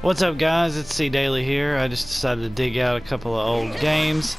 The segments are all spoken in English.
What's up guys, it's C Dailey here. I just decided to dig out a couple of old games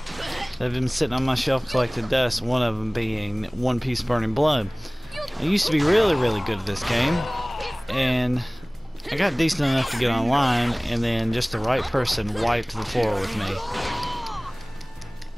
that have been sitting on my shelf collecting dust, one of them being One Piece Burning Blood. I used to be really, really good at this game, and I got decent enough to get online, and then just the right person wiped the floor with me.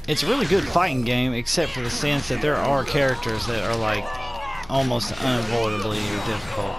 It's a really good fighting game, except for the sense that there are characters that are like almost unavoidably difficult.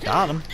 Got him.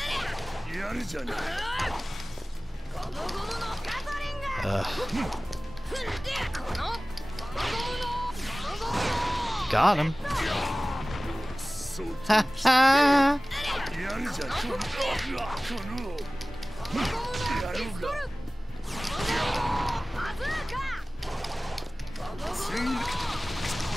Uh, got him.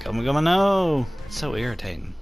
Come come no! It's so irritating.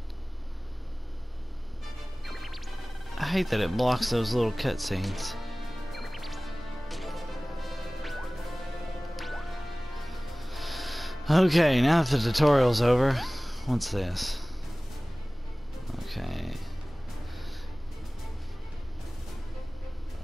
Hate that it blocks those little cutscenes. Okay, now that the tutorial's over, what's this? Okay.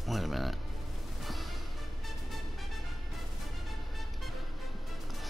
Wait a minute.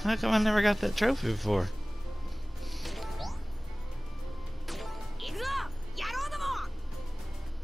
How come I never got that trophy before?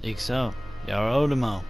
Ixo, Yarodamo.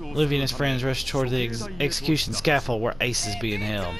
Luffy and his friends rush toward the ex execution scaffold where Ace is being held.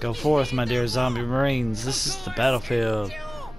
Go forth, my dear zombie marines. This is the battlefield.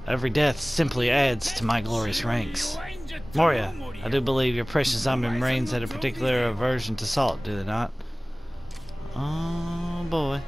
Every death simply adds to my glorious ranks. Moria, I do believe your precious zombie marines had a particular aversion to salt, do they not? Oh boy.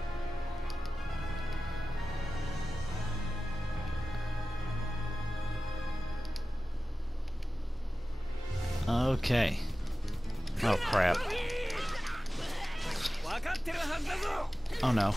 Okay. Oh crap. Oh no.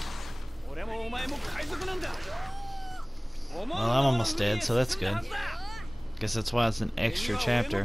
Well, I'm almost dead, so that's good. Guess that's why it's an extra chapter.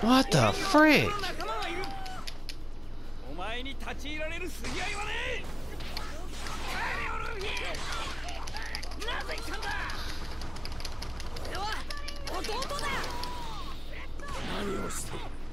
What the frick?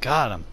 Got him.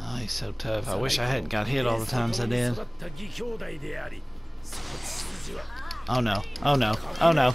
Oh, he's so tough. I wish I hadn't got hit all the times I did. Oh no. Oh no. Oh no.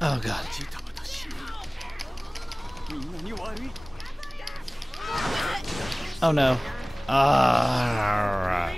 Oh god. Oh no. Ah.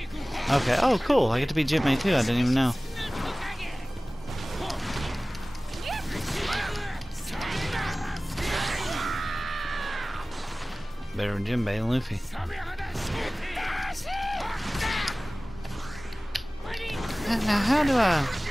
okay. Oh cool. I get to be Jinbei too. I didn't even know. Better than Jinbei and Luffy. Now how do I...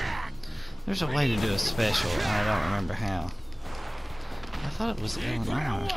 There's a way to do a special, and I don't remember how. I thought it was Illinois.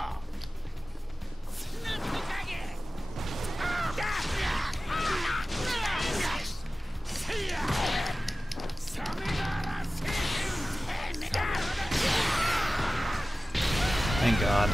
Thank God.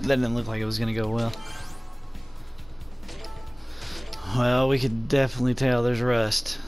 That didn't look like it was gonna go well. Well, we could definitely tell there's rust.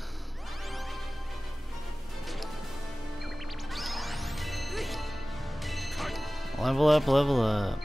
Level up, level up.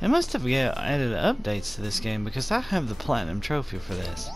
They must have yeah, added updates to this game because I have the platinum trophy for this.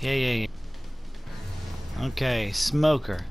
Yeah, yeah, yeah. Okay, smoker.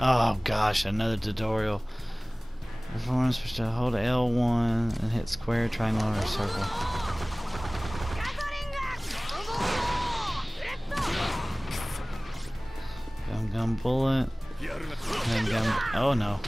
Oh gosh, another tutorial. Everyone's supposed to hold L1 and hit square, triangle, or circle. Gum gum bullet. Gum gum. Oh no.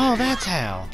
Oh, that's how.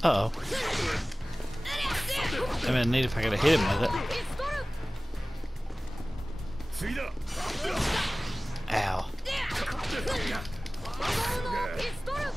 Uh oh. I'm gonna need if I gotta hit him with it. Ow. 物のピストルや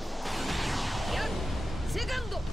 セカンドよっ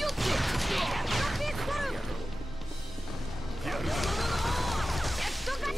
やっとピストルやっと勝ち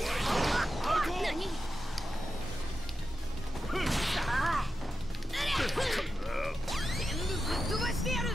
何さあ全部ぶっ飛ばしてやる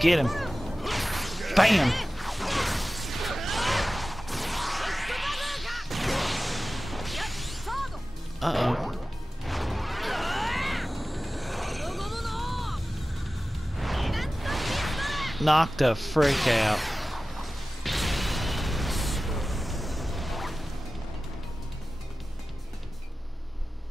Get him. Bam. Uh-oh. Knocked a freak out.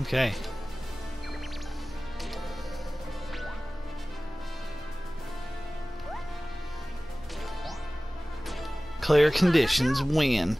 Okay. Clear conditions win.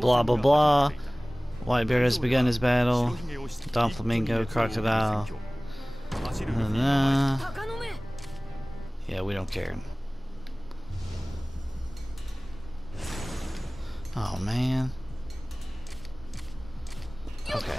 Blah blah blah. Whitebeard has begun his battle. Doflamingo, crocodile. Nah. Yeah, we don't care. Oh man. Okay. okay.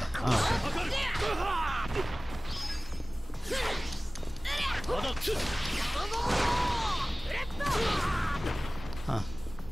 Huh.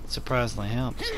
Surprisingly helps.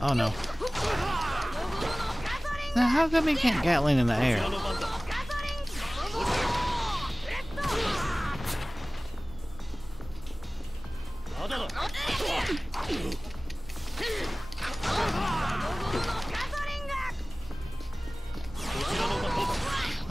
Oh no. Now how come he can't Gatling in the air?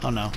Oh no.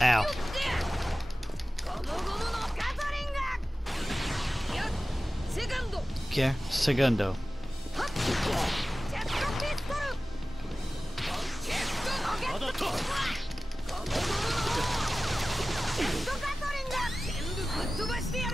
Ow. Okay, segundo.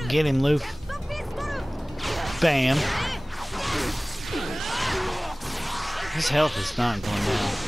Get him, Luke. Bam. His health is not going down.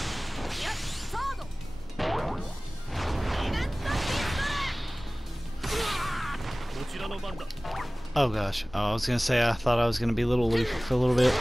Oh gosh. Oh, I was gonna say I thought I was gonna be a little Luke for a little bit.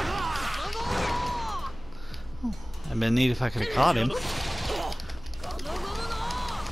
Oh, I'd been neat if I could have caught him.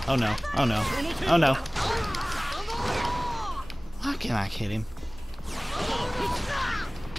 Oh no. Oh no. Oh no. Why can't I hit him?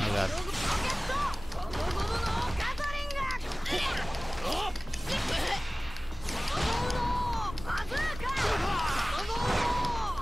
Oh god.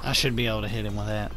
I should be able to hit him with that.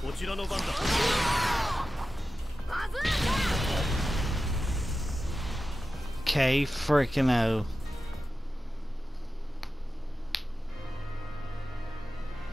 こちらの番だ K freaking O.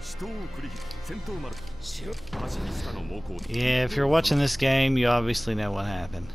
死闘を繰り広げ戦闘丸パシフィスタの猛攻 Yeah, if you're watching this game, you obviously know what happened.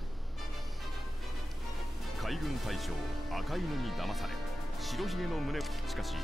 海軍大将赤犬に騙され白ひげの胸しかし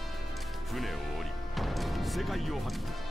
船を降り世界を発 Ooh,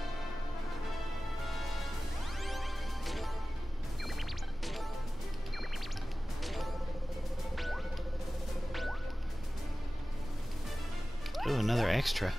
extra.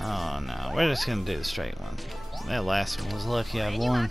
Oh no, we're just gonna do the straight one. That last one was lucky I won.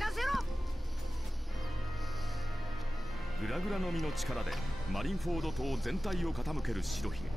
グラグラの実の力でマリンフォード島全体を傾ける白ひげ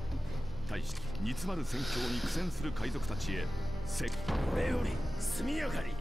対して煮詰まる戦況に苦戦する海賊たちへせこれより速やかに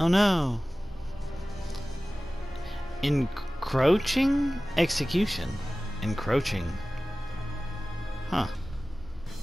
Oh no. Encroaching execution. Encroaching. Huh.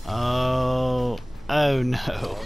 Oh. Oh no.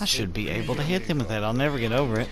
I should be able to hit them with that. I'll never get over it.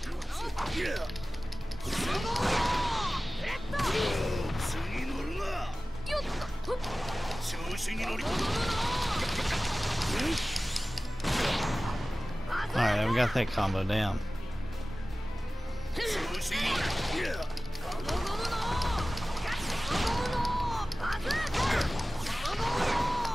Alright, I've got that combo down.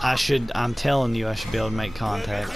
I should, I'm telling you, I should be able to make contact.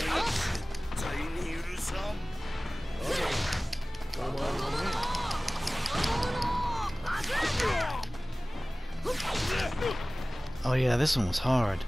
Oh yeah, this one was hard.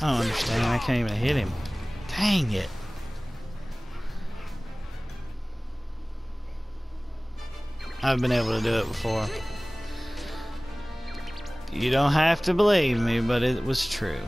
I don't understand. I can't even hit him. Dang it. I've been able to do it before. You don't have to believe me, but it was true.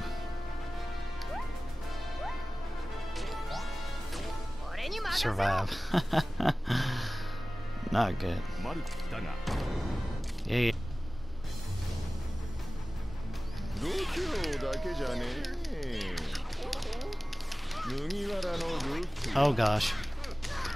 Survive. Not good. マルクだが Yeah, yeah. 度胸だけじゃねえ麦わらのルフィ Oh gosh.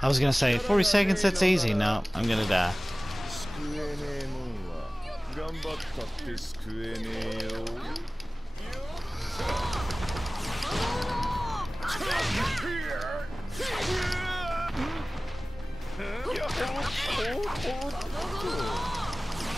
I was gonna say 40 seconds, that's easy. No, I'm gonna die. 救えねえもんは頑張ったって救えねえよ お前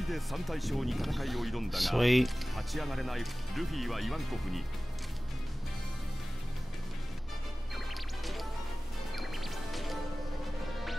人で三大将に戦いを挑んだが Sweet. 立ち上がれないルフィはイワンコフに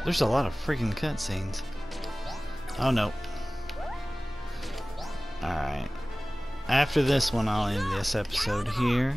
There's a lot of freaking cutscenes. Oh no. Alright. After this one, I'll end this episode here.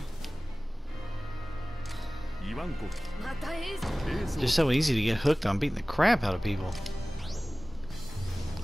イワンコフエースを They're so easy to get hooked on beating the crap out of people.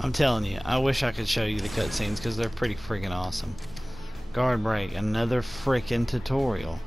I'm telling you, I wish I could show you the cutscenes because they're pretty freaking awesome. Guard break, another freaking tutorial.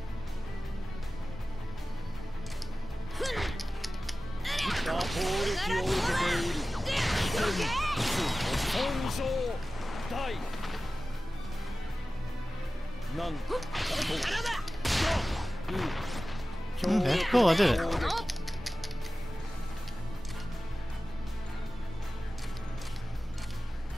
Okay, cool, I did it.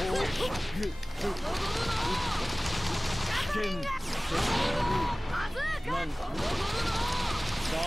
危険なんダ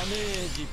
メージ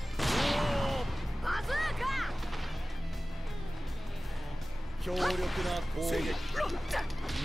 強力な攻撃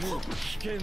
無危険グ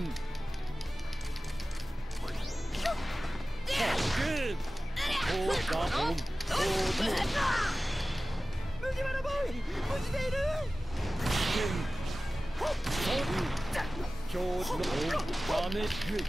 ーこうだオンこう麦わらボーイ無事でいる。危険強のダメ食い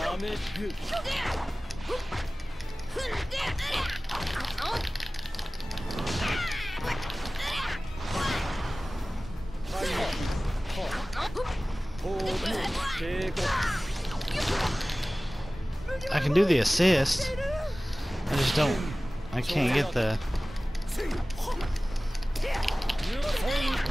ダメージ攻。I can do the assist. I just don't. I can't get the.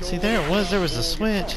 See, there it was. There was a switch.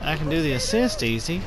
I can do the assist easy.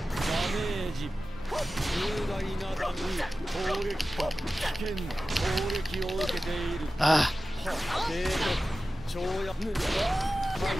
Ah.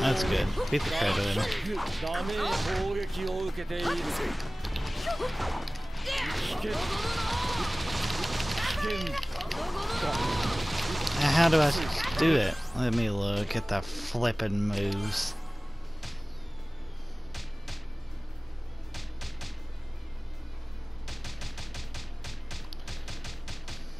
That's good. Beat the crap out of him. How do I do it? Let me look at the flippin' moves.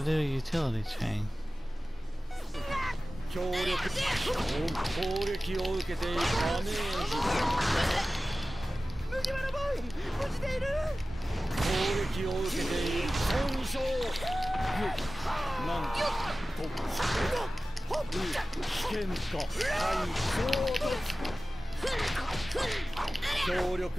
gotta do a utility chain.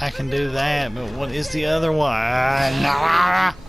I can do that, but what is the other one?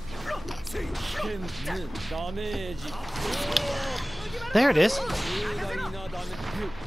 There it is.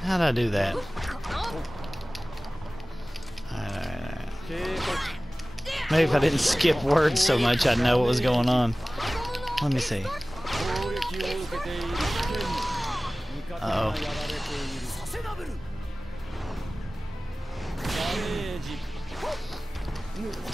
How'd I do that? Maybe if I didn't skip words so much, I'd know what was going on. Let me see. Uh oh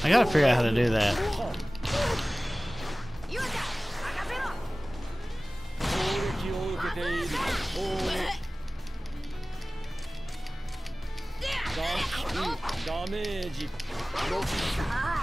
I gotta figure out how to do that. けている攻撃ダダメージロック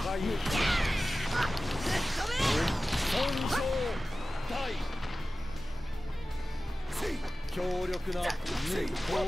回避損傷大強力な攻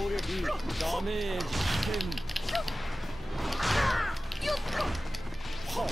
撃ダメージ危険は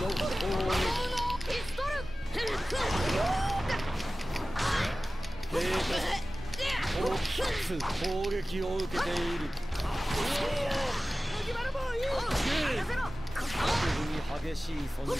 ロック攻撃警告攻撃を受けている特に激しい損傷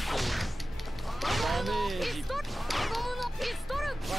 ダメージ回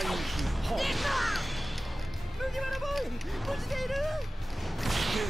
避は麦わらボーイ無事でいる危険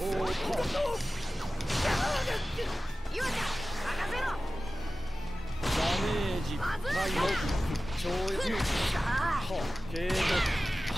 おーっダメージ 回避超越は警告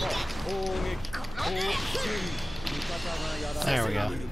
は攻撃攻撃味方がや There られ we てい go. る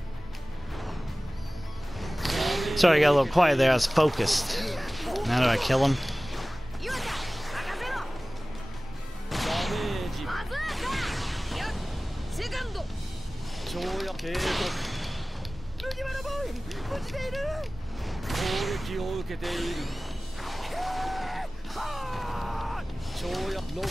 Sorry, I got a little quiet there. I was focused. Now do I kill him?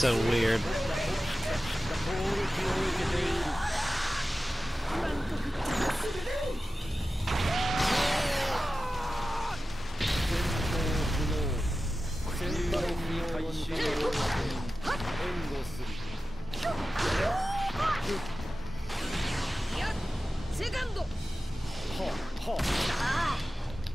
So weird.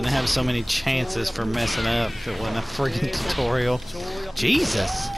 wouldn't have so many chances for messing up if it wasn't a freaking tutorial. Jesus!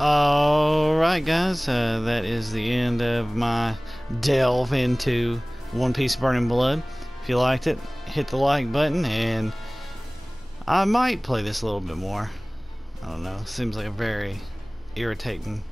Alright guys, uh, that is the end of my delve into One Piece Burning Blood. If you liked it, hit the like button and I might play this a little bit more. I don't know. Seems like a very irritating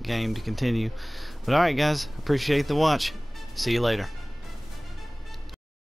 game to continue. But alright, guys, appreciate the watch. See you later.